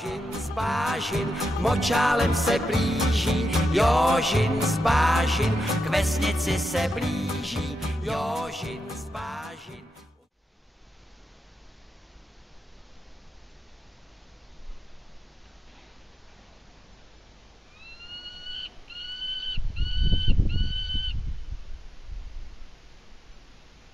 Jožin z bážin močálem se blíží, Jožin z bážin k vesnici se blíží, Jožin z bážin.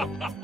ha ha ha